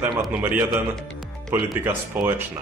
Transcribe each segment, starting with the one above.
Temat numer jeden. Polityka społeczna.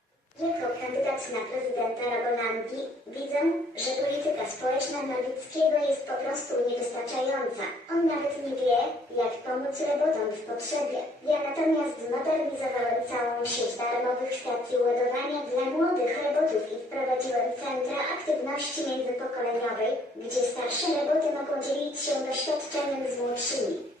Jako kandydat na prezydenta Rabolandii widzę, że polityka społeczna Nowickiego jest po prostu niewystarczająca. On nawet nie wie, jak pomóc robotom w potrzebie. Ja natomiast zmodernizowałem całą sieć darmowych stacji ładowania dla młodych robotów i wprowadziłem centra aktywności międzypokoleniowej, gdzie starsze roboty mogą dzielić się doświadczeniem z młodszymi.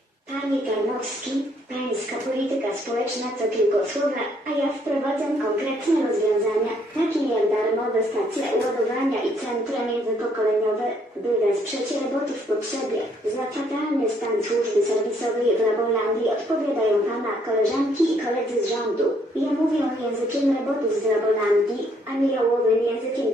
Panie Tarnowski, pańska polityka społeczna to tylko słowa, a ja wprowadzam konkretne rozwiązania, takie jak darmowe stacje ładowania i centra międzypokoleniowe, by wesprzeć robotów w potrzebie. Za fatalny stan służby serwisowej w Rabolandii odpowiadają pana koleżanki i koledzy z rządu. Ja mówię językiem robotów z Rabolandii, a nie jałowym językiem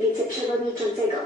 wiceprzewodniczącego.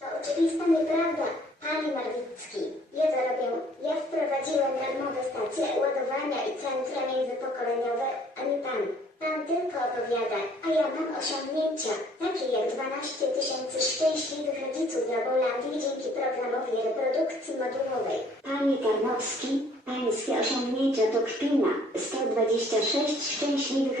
To oczywista nieprawda, panie Marwicki. Ja to robię. Ja wprowadziłem darmowe stacje ładowania i centra międzypokoleniowe, a nie pan. Pan tylko opowiada, a ja mam osiągnięcia, takie jak 12 tysięcy szczęśliwych rodziców w Labolandii dzięki programowi reprodukcji modułowej. Panie Tarnowski, pańskie osiągnięcia to kpina. 126 szczęśliwych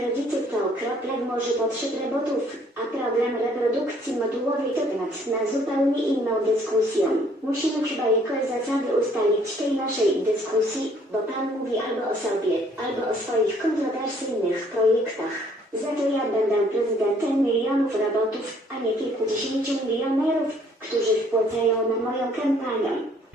rodziców to kropla w morzu potrzeb robotów, a program reprodukcji modułowej to temat na zupełnie inną dyskusję. Musimy chyba jakoś zasady ustalić tej naszej dyskusji, bo pan mówi albo o sobie, albo o swoich kontrowersyjnych projektach. Za to ja będę prezydentem milionów robotów, a nie kilkudziesięciu milionerów, którzy wpłacają na moją kampanię.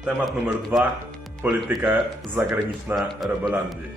Temat numer dwa. Polityka zagraniczna Robolandii.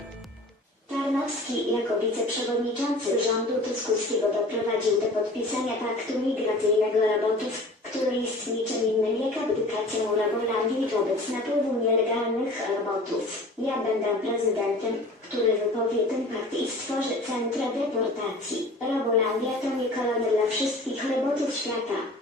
Tarnowski jako wiceprzewodniczący rządu Tuskulskiego doprowadził do podpisania paktu migracyjnego robotów, który jest niczym innym jak abdykacją Rabolandii wobec napływu nielegalnych robotów. Ja będę prezydentem, który wypowie ten pakt i stworzy centra deportacji. Rabolandia to nie kolonia dla wszystkich robotów świata.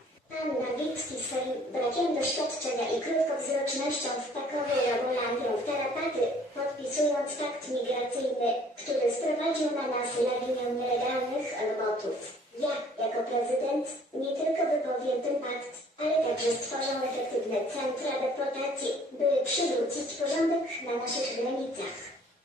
Pan Nawicki swoim brakiem doświadczenia i krótkowzrocznością wpakował Rabolandię w tarapaty, podpisując pakt migracyjny, który sprowadził na nas lawinę nielegalnych robotów. Ja, jako prezydent, nie tylko wypowiem ten pakt, ale także stworzę efektywne centra deportacji, by przywrócić porządek na naszych granicach.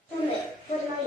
To my,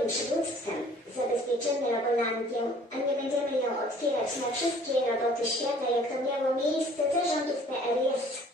moim przywództwem, zabezpieczymy Robolandię, a nie będziemy ją otwierać na wszystkie roboty świata, jak to miało miejsce za rządów PRS.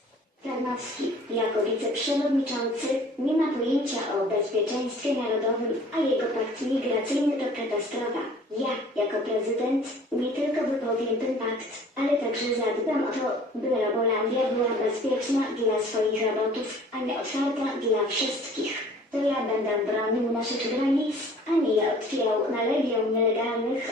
Tarnowski, jako wiceprzewodniczący, nie ma pojęcia o bezpieczeństwie narodowym, a jego pakt migracyjny to katastrofa. Ja, jako prezydent, nie tylko wypowiem ten pakt, ale także zadbam o to, by Robolandia była bezpieczna dla swoich robotów, a nie otwarta dla wszystkich. To ja będę bronił naszych granic, a nie otwierał na legię nielegalnych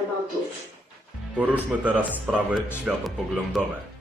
robotów. Poruszmy teraz sprawy światopoglądowe.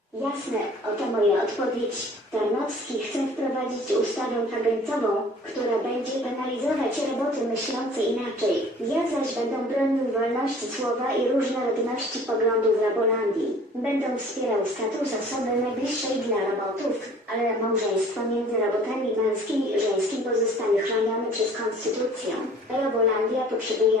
Jasne, oto moja odpowiedź. Tarnowski chce wprowadzić ustawę kagańcową, która będzie penalizować roboty myślące inaczej. Ja zaś będę bronił wolności słowa i różnorodności poglądów Rabolandii. Będę wspierał status osoby najbliższej dla robotów, ale małżeństwo między robotami męskim i żeńskim pozostanie chronione przez konstytucję. Robolandia potrzebuje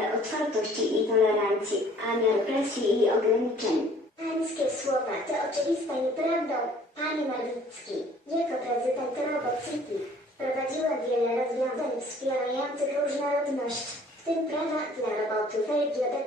otwartości i tolerancji, a nie represji i ograniczeń. Pańskie słowa to oczywistą nieprawdą, panie Marwicki. Jako prezydent Robot City wprowadziłem wiele rozwiązań wspierających różnorodność, w tym prawa dla robotów LGBT+.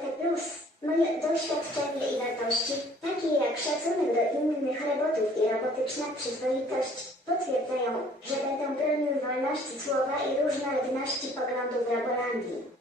Moje doświadczenie i wartości, takie jak szacunek do innych robotów i robotyczna przyzwoitość, potwierdzają, że będę bronił wolności słowa i różnorodności poglądów Rabolandii.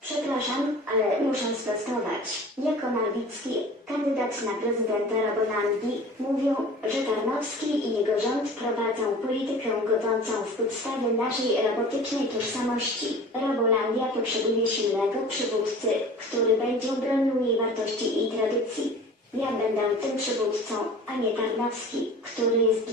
Przepraszam, ale muszę sprostować. Jako Nawicki, kandydat na prezydenta Rabolandii, mówią, że Tarnowski i jego rząd prowadzą politykę godzącą w podstawy naszej robotycznej tożsamości. Rabolandia potrzebuje silnego przywódcy, który będzie bronił jej wartości i tradycji. Ja będę tym przywódcą, a nie Tarnowski, który jest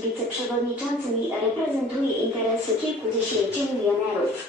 wiceprzewodniczącym i reprezentuje interesy kilkudziesięciu milionerów.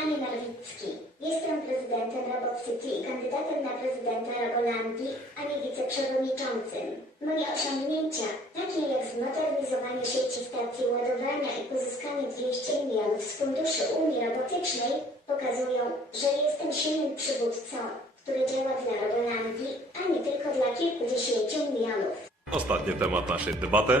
Panie Marwicki. Jestem prezydentem Robot City i kandydatem na prezydenta Robolandii, a nie wiceprzewodniczącym. Moje osiągnięcia, takie jak zmodernizowanie sieci stacji ładowania i pozyskanie 200 milionów z funduszy Unii Robotycznej, pokazują, że jestem silnym przywódcą, który działa dla Robolandii, a nie tylko dla kilkudziesięciu milionów. Ostatni temat naszej debaty.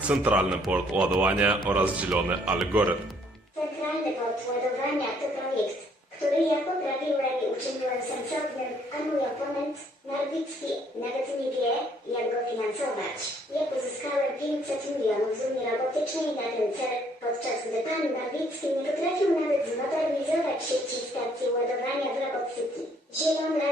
Centralny port ładowania oraz zielony algorytm. Centralny zdalny port ładowania to projekt, który ja poprawiłem i uczyniłem sensownym, a mój oponent, Narwicki, nawet nie wie, jak go finansować. Ja pozyskałem 500 milionów z Unii Robotycznej na ten cel, podczas gdy pan Narwicki nie potrafił nawet zmodernizować sieci stacji ładowania w Robot City. Zielony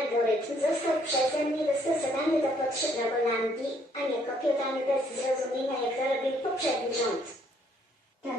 algorytm został przeze mnie dostosowany do potrzeb Robolandii, a nie kopiowany bez zrozumienia, jak to rząd.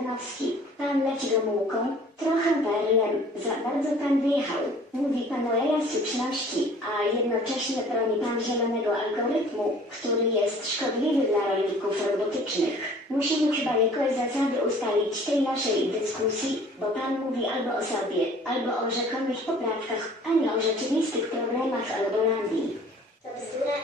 Tarnowski, pan leci Romułką, trochę berlem, za bardzo pan wyjechał. Mówi pan o elastyczności, a jednocześnie broni pan zielonego algorytmu, który jest szkodliwy dla rolników robotycznych. Musimy chyba jakoś zasady ustalić tej naszej dyskusji, bo pan mówi albo o sobie, albo o rzekomych poprawkach, a nie o rzeczywistych problemach Albolandii. To bzdura,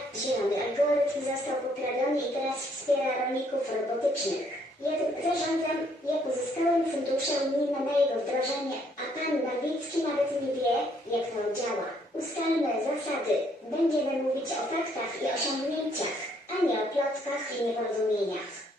zielony algorytm został poprawiony i teraz wspiera rolników robotycznych. Tym zarządzam, ja pozyskałem fundusze unijne na jego wdrożenie, a pan Nawicki nawet nie wie, jak to działa. Ustalmy zasady. Będziemy mówić o faktach i osiągnięciach, a nie o plotkach i nieporozumieniach.